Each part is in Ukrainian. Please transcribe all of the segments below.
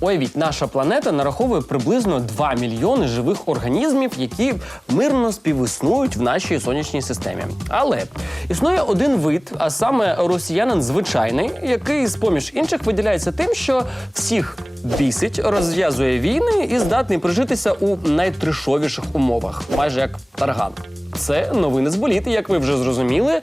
Уявіть, наша планета нараховує приблизно 2 мільйони живих організмів, які мирно співіснують в нашій сонячній системі. Але існує один вид, а саме росіянин звичайний, який з поміж інших виділяється тим, що всіх бісить, розв'язує війни і здатний прижитися у найтришовіших умовах, майже як тарган. Це новини з боліт, як ви вже зрозуміли,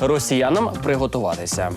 росіянам приготуватися.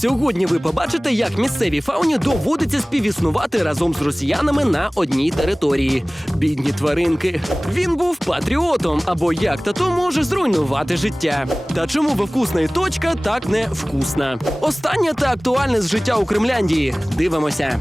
Сьогодні ви побачите, як місцевій фауні доводиться співіснувати разом з росіянами на одній території. Бідні тваринки. Він був патріотом, або як тато може зруйнувати життя. Та чому вкусна і точка так не вкусна? Останнє та актуальне з життя у Кремляндії. Дивимося.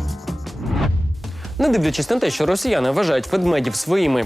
Не дивлячись на те, що росіяни вважають ведмедів своїми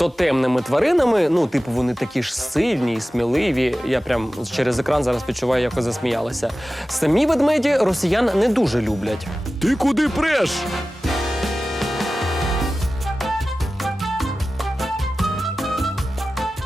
тотемними тваринами, ну, типу, вони такі ж сильні і сміливі. Я прям через екран зараз відчуваю, як засміялася. Самі ведмеді росіян не дуже люблять. Ти куди преш?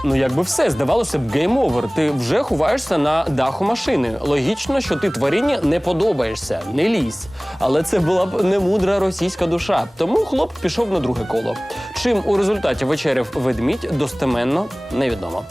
Ну, якби все, здавалося б, гейм-овер. Ти вже ховаєшся на даху машини. Логічно, що ти тварині не подобаєшся, не лізь. Але це була б немудра російська душа. Тому хлоп пішов на друге коло. Чим у результаті вечеряв ведмідь достеменно невідомо.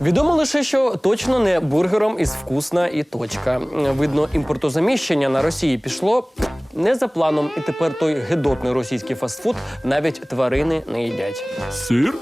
Відомо лише, що точно не бургером із вкусна і точка. Видно, імпортозаміщення на Росії пішло не за планом, і тепер той гидотний російський фастфуд навіть тварини не їдять. Сир?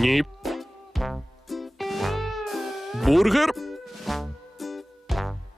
Ні. Бургер?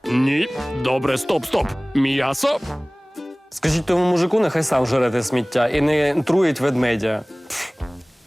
Ні. Добре, стоп, стоп. М'ясо? Скажіть тому мужику, нехай сам жере те сміття і не труїть ведмедя.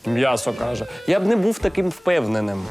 М'ясо каже. Я б не був таким впевненим.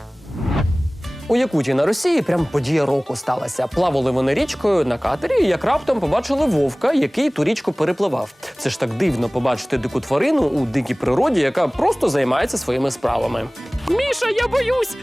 У Якуті на Росії прям подія року сталася. Плавали вони річкою на катері, і як раптом побачили вовка, який ту річку перепливав. Це ж так дивно побачити дику тварину у дикій природі, яка просто займається своїми справами. Міша, я боюсь.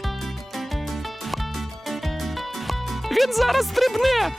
Він зараз стрибне.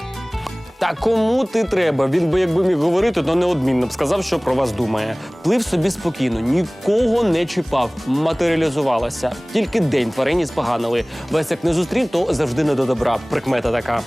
Та кому ти треба? Він би якби міг говорити, то неодмінно б сказав, що про вас думає. Плив собі спокійно, нікого не чіпав, матеріалізувалася. Тільки день тварині споганили. Весь як не зустрів, то завжди не до добра. Прикмета така.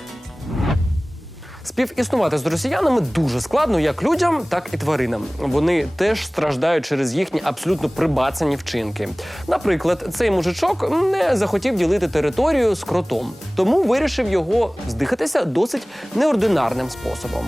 Співіснувати з росіянами дуже складно як людям, так і тваринам. Вони теж страждають через їхні абсолютно прибацані вчинки. Наприклад, цей мужичок не захотів ділити територію з кротом, тому вирішив його здихатися досить неординарним способом.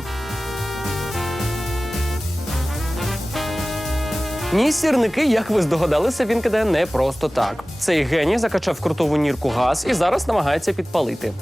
Ні, сірники, як ви здогадалися, він кидає не просто так. Цей геній закачав в кротову нірку газ і зараз намагається підпалити.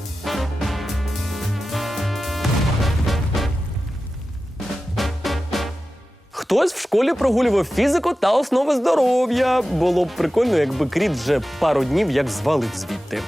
Хтось в школі прогулював фізику та основи здоров'я. Було б прикольно, якби кріт вже пару днів як звалив звідти.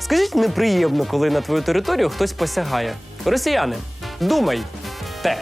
Скажіть, неприємно, коли на твою територію хтось посягає. Росіяни, думайте.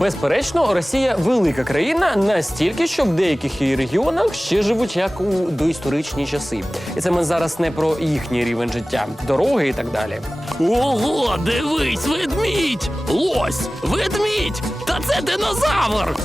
Безперечно, Росія велика країна настільки, що в деяких її регіонах ще живуть як у доісторичні часи. І це ми зараз не про їхній рівень життя, дороги і так далі. Ого, дивись, ведмідь! Лось! Ведмідь! Та це динозавр!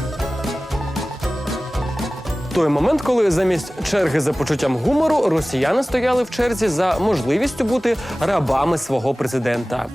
Той момент, коли замість черги за почуттям гумору росіяни стояли в черзі за можливістю бути рабами свого президента.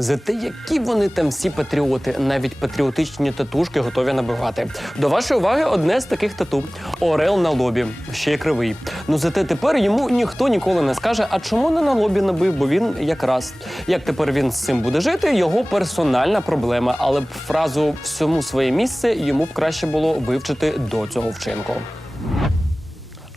Зате які вони там всі патріоти, навіть патріотичні татушки готові набивати. До вашої уваги одне з таких тату Орел на лобі, ще й кривий. Ну зате тепер йому ніхто ніколи не скаже, а чому не на лобі набив, бо він якраз. Як тепер він з цим буде жити, його персональна проблема. Але б фразу всьому своє місце йому б краще було вивчити до цього вчинку.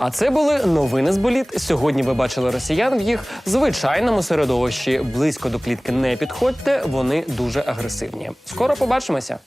А це були новини з боліт. Сьогодні ви бачили росіян в їх звичайному середовищі. Близько до клітки не підходьте, вони дуже агресивні. Скоро побачимося.